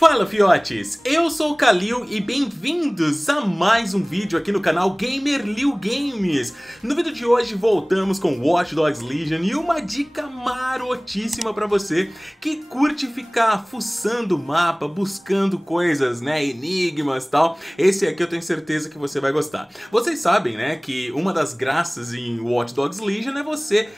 Fala fiotes, eu sou o Kalil e bem-vindos a mais um vídeo aqui no canal Gamer Liu Games. No vídeo de hoje voltamos com Watch Dogs Legion e uma dica marotíssima pra você que curte ficar fuçando o mapa, buscando coisas, né, enigmas tal. Esse aqui eu tenho certeza que você vai gostar. Vocês sabem, né, que uma das graças em Watch Dogs Legion é você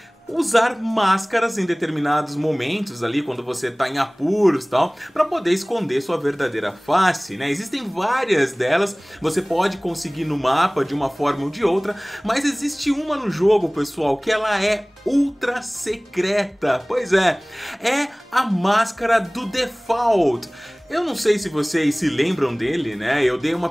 usar máscaras em determinados momentos ali, quando você está em apuros tal, para poder esconder sua verdadeira face, né? Existem várias delas, você pode conseguir no mapa de uma forma ou de outra, mas existe uma no jogo, pessoal, que ela é ultra secreta. Pois é, é a máscara do Default. Eu não sei se vocês se lembram dele, né? Eu dei uma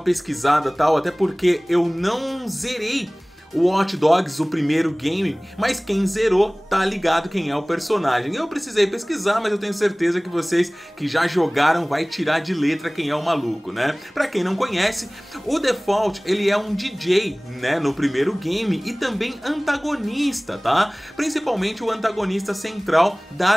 pesquisada tal, até porque eu não zerei o Watch Dogs, o primeiro game, mas quem zerou tá ligado quem é o personagem. Eu precisei pesquisar, mas eu tenho certeza que vocês que já jogaram vai tirar de letra quem é o maluco, né? Pra quem não conhece, o Default, ele é um DJ, né, no primeiro game e também antagonista, tá? Principalmente o antagonista central da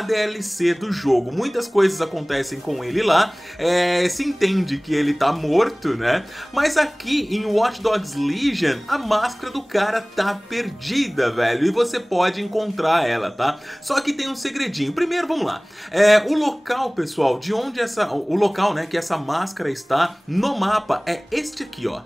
DLC do jogo. Muitas coisas acontecem com ele lá, é, se entende que ele tá morto, né? Mas aqui em Watch Dogs Legion, a máscara do cara cara tá perdida, velho, e você pode encontrar ela, tá? Só que tem um segredinho. Primeiro, vamos lá. É, o local, pessoal, de onde essa... O local, né, que essa máscara está no mapa é este aqui, ó.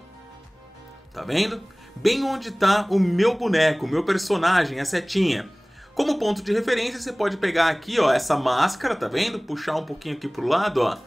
Tá vendo? Bem onde tá o meu boneco, o meu personagem, a setinha. Como ponto de referência, você pode pegar aqui, ó, essa máscara, tá vendo? Puxar um pouquinho aqui pro lado, ó.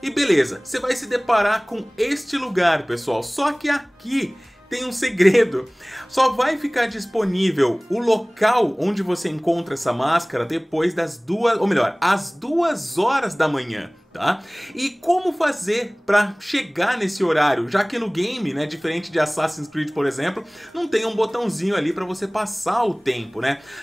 E beleza, você vai se deparar com este lugar, pessoal. Só que aqui tem um segredo. Só vai ficar disponível o local onde você encontra essa máscara depois das duas, ou melhor, às duas horas da manhã. Tá? E como fazer para chegar nesse horário, já que no game, né, diferente de Assassin's Creed, por exemplo, não tem um botãozinho ali para você passar o tempo, né?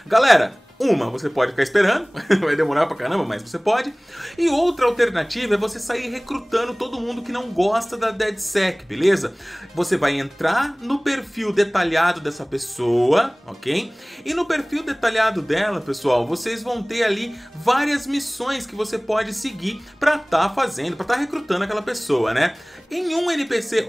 Galera, uma, você pode ficar esperando, vai demorar pra caramba, mas você pode. E outra alternativa é você sair recrutando todo mundo que não gosta da DeadSec, beleza? Você vai entrar no perfil detalhado dessa pessoa, ok? E no perfil detalhado dela, pessoal, vocês vão ter ali várias missões que você pode seguir pra tá fazendo, pra tá recrutando aquela pessoa, né? Em um NPC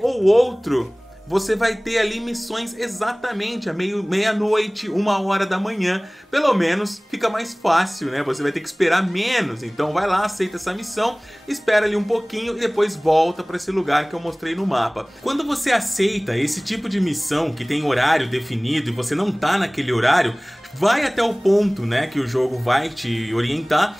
ou outro, você vai ter ali missões exatamente à meia-noite, uma hora da manhã. Pelo menos fica mais fácil, né? Você vai ter que esperar menos. Então vai lá, aceita essa missão, espera ali um pouquinho e depois volta para esse lugar que eu mostrei no mapa. Quando você aceita esse tipo de missão que tem horário definido e você não tá naquele horário, vai até o ponto, né, que o jogo vai te orientar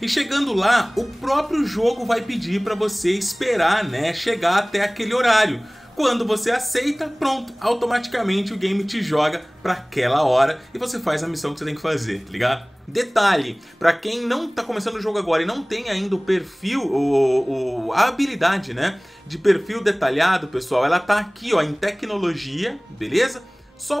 e chegando lá, o próprio jogo vai pedir para você esperar, né, chegar até aquele horário. Quando você aceita, pronto, automaticamente o game te joga para aquela hora e você faz a missão que você tem que fazer, tá ligado? Detalhe, para quem não tá começando o jogo agora e não tem ainda o perfil, o, o, a habilidade, né, de perfil detalhado, pessoal, ela tá aqui, ó, em tecnologia, beleza? Só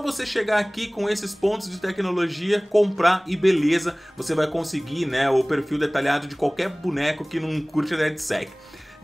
você chegar aqui com esses pontos de tecnologia, comprar e beleza, você vai conseguir né, o perfil detalhado de qualquer boneco que não curte DeadSec.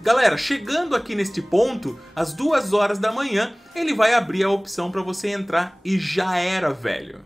Galera, chegando aqui neste ponto, às duas horas da manhã, ele vai abrir a opção para você entrar e já era, velho.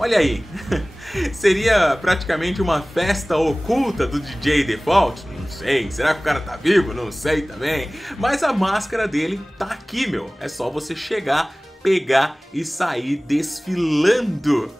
Olha aí, seria praticamente uma festa oculta do DJ Default? Não sei, será que o cara tá vivo? Não sei também. Mas a máscara dele tá aqui, meu. É só você chegar, pegar e sair desfilando.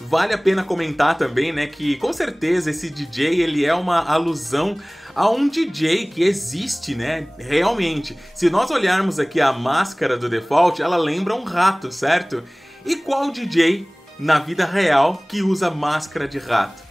Vale a pena comentar também, né, que com certeza esse DJ ele é uma alusão a um DJ que existe, né, realmente. Se nós olharmos aqui a máscara do Default, ela lembra um rato, certo? E qual DJ na vida real que usa máscara de rato?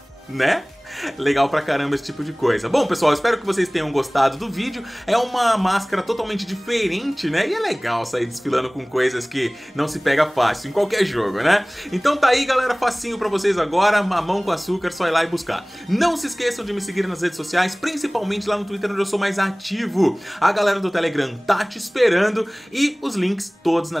Né? Legal pra caramba esse tipo de coisa. Bom, pessoal, espero que vocês tenham gostado do vídeo. É uma máscara totalmente diferente, né? E é legal sair desfilando com coisas que não se pega fácil em qualquer jogo, né? Então tá aí, galera, facinho pra vocês agora. Mamão com açúcar, só ir lá e buscar. Não se esqueçam de me seguir nas redes sociais, principalmente lá no Twitter, onde eu sou mais ativo. A galera do Telegram tá te esperando e os links todos na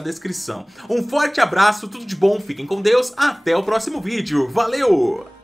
descrição. Um forte abraço, tudo de bom, fiquem com Deus, até o próximo vídeo. Valeu!